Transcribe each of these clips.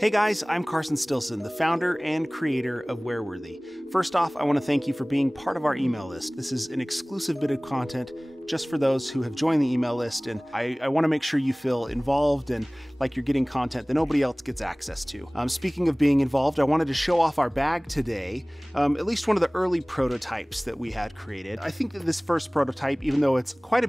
Hey guys, I'm Carson Stilson, the founder and creator of Wairworthy. First off, I want to thank you for being part of our email list. This is an exclusive bit of content just for those who have joined the email list, and I, I want to make sure you feel involved and like you're getting content that nobody else gets access to. Um, speaking of being involved, I wanted to show off our bag today, um, at least one of the early prototypes that we had created. I think that this first prototype, even though it's quite a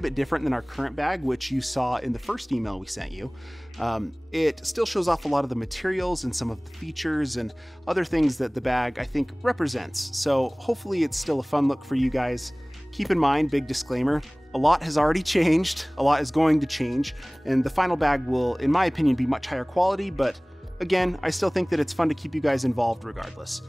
bit different than our current bag, which you saw in the first email we sent you, um, it still shows off a lot of the materials and some of the features and other things that the bag I think represents. So hopefully it's still a fun look for you guys. Keep in mind, big disclaimer, a lot has already changed, a lot is going to change, and the final bag will, in my opinion, be much higher quality, but again, I still think that it's fun to keep you guys involved regardless.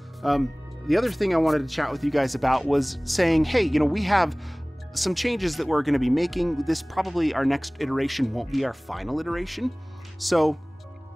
Um, the other thing I wanted to chat with you guys about was saying, hey, you know, we have some changes that we're going to be making. This probably our next iteration won't be our final iteration. So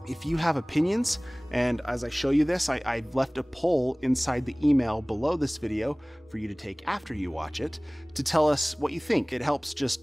if you have opinions, and as I show you this, I, have left a poll inside the email below this video for you to take after you watch it to tell us what you think. It helps just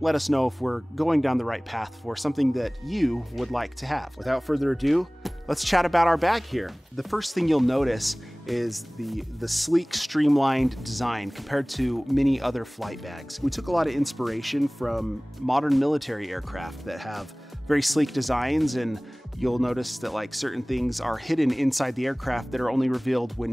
let us know if we're going down the right path for something that you would like to have. Without further ado, let's chat about our bag here. The first thing you'll notice is the, the sleek, streamlined design compared to many other flight bags. We took a lot of inspiration from modern military aircraft that have very sleek designs and you'll notice that like certain things are hidden inside the aircraft that are only revealed when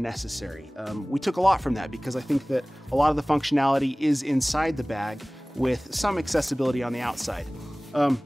necessary. Um, we took a lot from that because I think that a lot of the functionality is inside the bag with some accessibility on the outside. Um,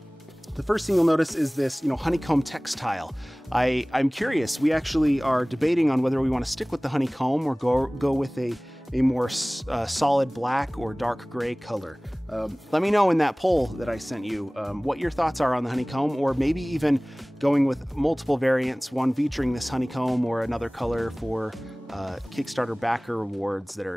the first thing you'll notice is this, you know, honeycomb textile. I, I'm curious, we actually are debating on whether we want to stick with the honeycomb or go, go with a a more uh, solid black or dark gray color. Um, let me know in that poll that I sent you um, what your thoughts are on the honeycomb, or maybe even going with multiple variants, one featuring this honeycomb or another color for uh, Kickstarter backer awards that are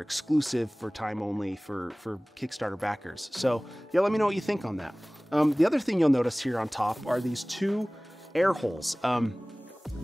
exclusive for time only for, for Kickstarter backers. So yeah, let me know what you think on that. Um, the other thing you'll notice here on top are these two air holes. Um,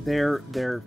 they're, they're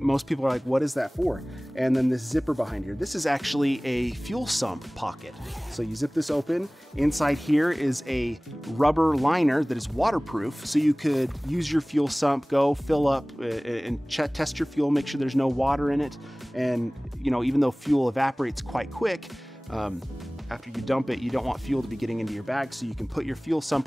most people are like, what is that for? And then this zipper behind here. This is actually a fuel sump pocket. So you zip this open. Inside here is a rubber liner that is waterproof. So you could use your fuel sump, go fill up uh, and test your fuel, make sure there's no water in it. And you know, even though fuel evaporates quite quick, um, after you dump it, you don't want fuel to be getting into your bag, so you can put your fuel sump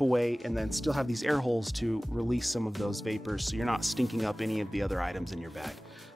away and then still have these air holes to release some of those vapors so you're not stinking up any of the other items in your bag.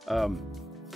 Um,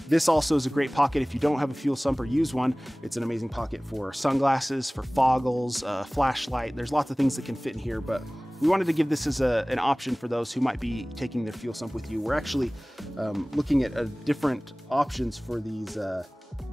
this also is a great pocket if you don't have a fuel sump or use one. It's an amazing pocket for sunglasses, for foggles, uh, flashlight. There's lots of things that can fit in here, but we wanted to give this as a, an option for those who might be taking their fuel sump with you. We're actually um, looking at uh, different options for these uh,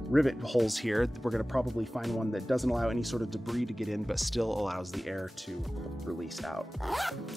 rivet holes here. We're gonna probably find one that doesn't allow any sort of debris to get in, but still allows the air to release out.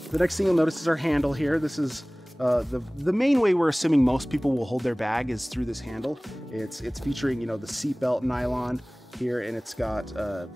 The next thing you'll notice is our handle here. This is uh, the, the main way we're assuming most people will hold their bag is through this handle. It's, it's featuring, you know, the seatbelt nylon here, and it's got uh,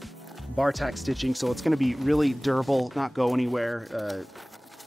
bar tack stitching, so it's gonna be really durable, not go anywhere. Uh,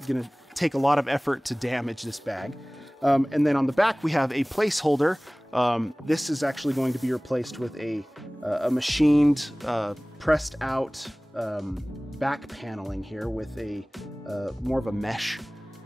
gonna take a lot of effort to damage this bag. Um, and then on the back, we have a placeholder. Um, this is actually going to be replaced with a, uh, a machined, uh, pressed out um, back paneling here with a uh, more of a mesh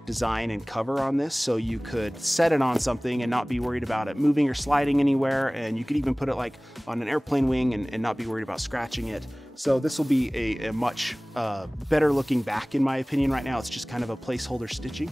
design and cover on this. So you could set it on something and not be worried about it moving or sliding anywhere. And you could even put it like on an airplane wing and, and not be worried about scratching it. So this will be a, a much uh, better looking back in my opinion right now. It's just kind of a placeholder stitching.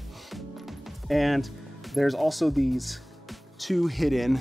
And there's also these two hidden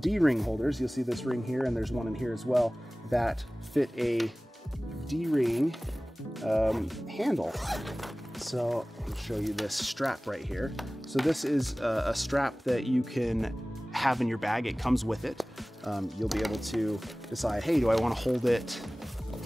D-ring holders you'll see this ring here and there's one in here as well that fit a D-ring um, handle so I'll show you this strap right here. So this is a, a strap that you can have in your bag. It comes with it. Um, you'll be able to decide, hey, do I want to hold it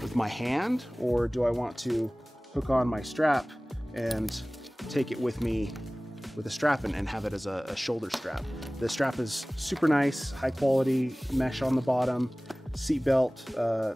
with my hand or do I want to hook on my strap and take it with me with a strap and, and have it as a, a, shoulder strap. The strap is super nice, high quality mesh on the bottom, seat belt, uh,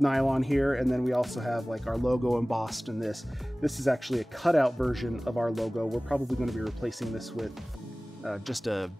nylon here, and then we also have like our logo embossed in this. This is actually a cutout version of our logo. We're probably going to be replacing this with uh, just a,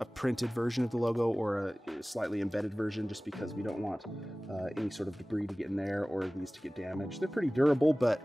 a, printed version of the logo or a slightly embedded version just because we don't want uh, any sort of debris to get in there or these to get damaged. They're pretty durable, but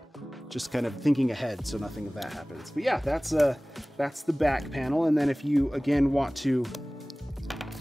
just kind of thinking ahead so nothing of that happens. But yeah, that's uh, that's the back panel. And then if you, again, want to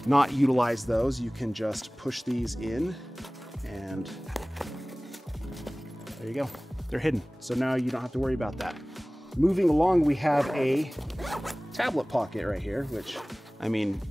not utilize those, you can just push these in and there you go. They're hidden. So now you don't have to worry about that. Moving along, we have a tablet pocket right here, which, I mean,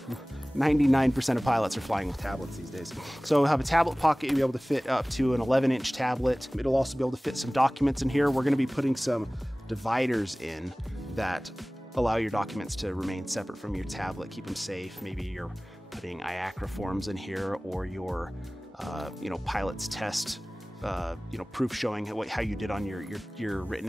99% of pilots are flying with tablets these days. So we'll have a tablet pocket, you'll be able to fit up to an 11 inch tablet. It'll also be able to fit some documents in here. We're gonna be putting some dividers in that allow your documents to remain separate from your tablet, keep them safe. Maybe you're putting IACRA forms in here or your, uh, you know, pilot's test uh, you know, proof showing how, how you did on your, your, your written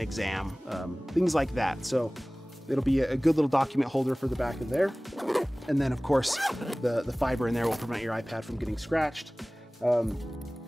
exam, um, things like that. So it'll be a good little document holder for the back of there. And then of course, the, the fiber in there will prevent your iPad from getting scratched. Um,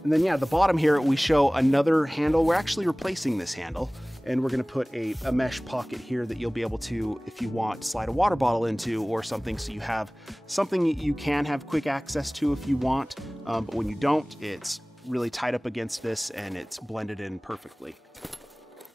and then yeah, the bottom here, we show another handle. We're actually replacing this handle and we're gonna put a, a, mesh pocket here that you'll be able to, if you want, slide a water bottle into or something so you have something you can have quick access to if you want, um, but when you don't, it's really tied up against this and it's blended in perfectly.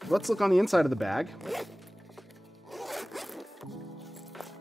Let's look on the inside of the bag.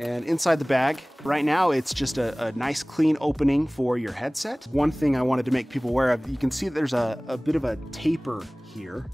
And inside the bag, right now, it's just a, a, nice clean opening for your headset. One thing I wanted to make people aware of, you can see there's a, a bit of a taper here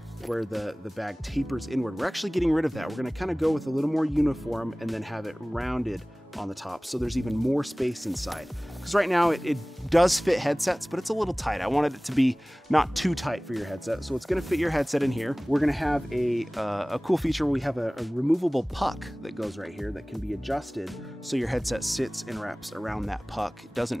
where the, the bag tapers inward. We're actually getting rid of that. We're gonna kind of go with a little more uniform and then have it rounded on the top so there's even more space inside. Because right now it, it, does fit headsets, but it's a little tight. I wanted it to be not too tight for your headset. So it's gonna fit your headset in here. We're gonna have a, uh, a cool feature where we have a, a removable puck that goes right here that can be adjusted so your headset sits and wraps around that puck. It doesn't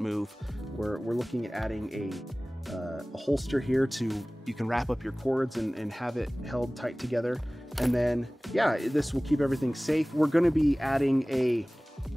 move. We're, we're looking at adding a uh, a holster here to you can wrap up your cords and, and have it held tight together. And then yeah this will keep everything safe. We're going to be adding a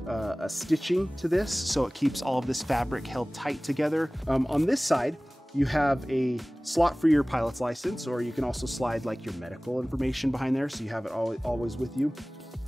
uh, a stitching to this so it keeps all of this fabric held tight together. Um, on this side you have a slot for your pilot's license or you can also slide like your medical information behind there so you have it always with you.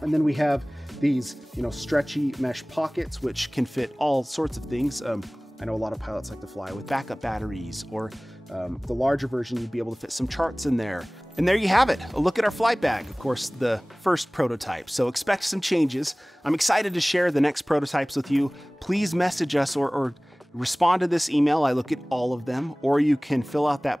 And then we have these you know stretchy mesh pockets which can fit all sorts of things. Um, I know a lot of pilots like to fly with backup batteries, or um, the larger version, you'd be able to fit some charts in there. And there you have it, a look at our flight bag, of course, the first prototype. So expect some changes. I'm excited to share the next prototypes with you. Please message us or, or respond to this email. I look at all of them, or you can fill out that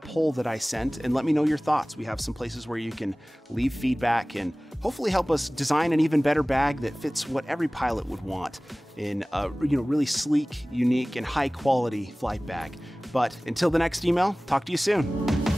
poll that I sent and let me know your thoughts. We have some places where you can leave feedback and hopefully help us design an even better bag that fits what every pilot would want in a you know really sleek, unique, and high quality flight bag. But until the next email, talk to you soon.